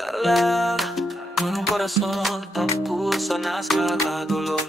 Carla, con un corazón tan puro sanas cada dolor.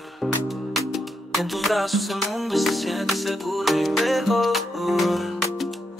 En tus brazos el mundo se siente seguro y mejor.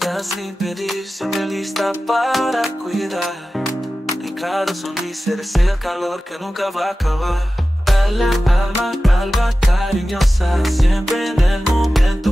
Ya sin pedir, siempre lista para cuidar. En cada sonrisa eres el calor que nunca va a acabar. La alma calva, cariñosa, siempre en el momento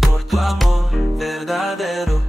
por tu amor verdadero.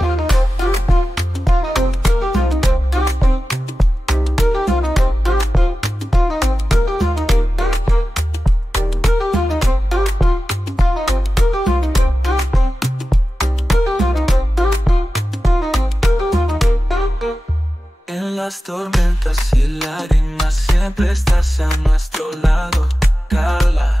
En las tormentas y lágrimas siempre estás a nuestro lado, Carla.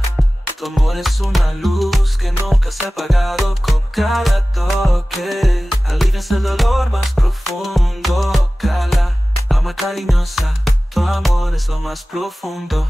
Tu amor es una luz se apagado con cada toque. Alivias el dolor más profundo, Carla. Alma cariñosa, tu amor es lo más profundo.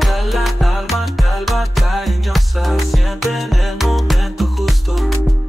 Carla, alma calva, cariñosa, siempre en el momento justo.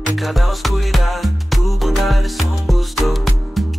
En cada oscuridad, tu bondad es un gusto.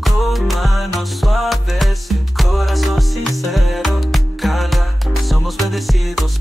Con manos suaves y corazón sincero, Carla, somos bendecidos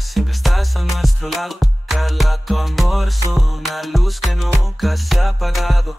siempre estás a nuestro lado. Carla, tu amor es una luz que nunca se ha apagado.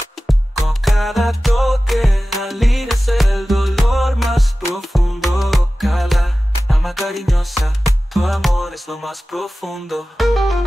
Con cada toque alivias el dolor más profundo. Carla, alma cariñosa, tu amor es lo más profundo.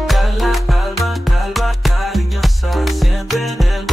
Carla, alma, alma cariñosa, siempre en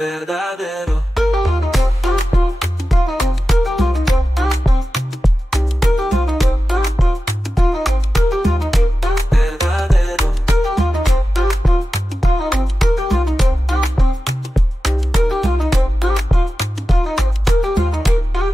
verdadero.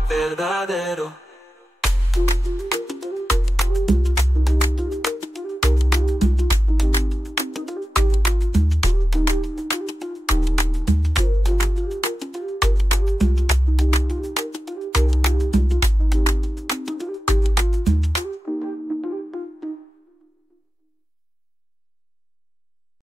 verdadero.